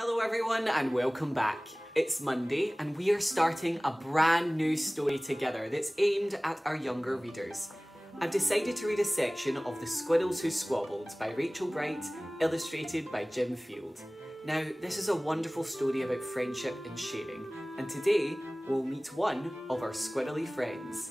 Hello everyone and welcome back. It's Monday and we are starting a brand new story together that's aimed at our younger readers. I've decided to read a section of The Squirrels Who Squabbled by Rachel Bright, illustrated by Jim Field. Now, this is a wonderful story about friendship and sharing, and today we'll meet one of our squirrely friends.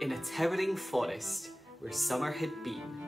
In a towering forest where summer had been,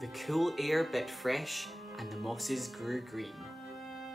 the cool air bit fresh and the mosses grew green.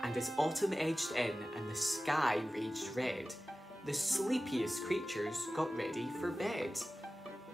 And as autumn edged in and the sky raged red, the sleepiest creatures got ready for bed.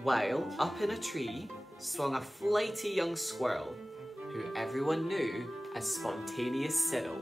While up in a tree swung a flighty young squirrel, who everyone knew as Spontaneous Cyril.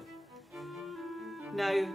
Now,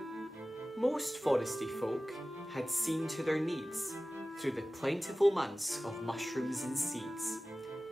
most foresty folk had seen to their needs through the plentiful months of mushrooms and seeds.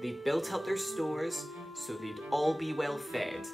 They built up their stores so they'd all be well fed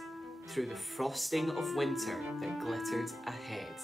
through the frosting of winter that glittered ahead.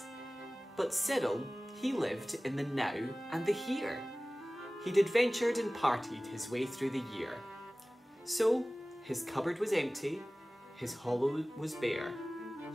But Cyril, he lived in the now and the here. He'd adventured and partied his way through the year. So his cupboard was empty, his hollow was bare.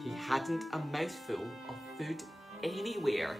He hadn't a mouthful of food anywhere.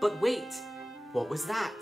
But wait, what was that?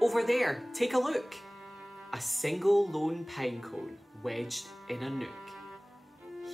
Over there, take a look a single lone pine cone wedged in a nook.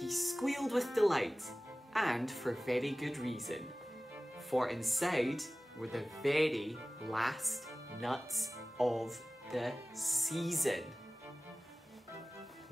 He squealed with delight, and for very good reason, for inside were the very last nuts of the season.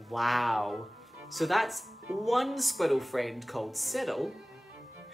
Wow. So that's one squirrel friend called Cyril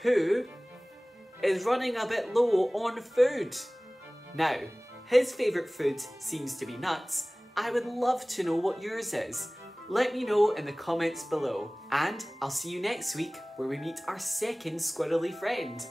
who is running a bit low on food. Now, his favourite food seems to be nuts, I would love to know what yours is. Let me know in the comments below. And I'll see you next week where we meet our second squirrely friend.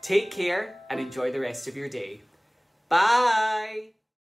Take care and enjoy the rest of your day. Bye!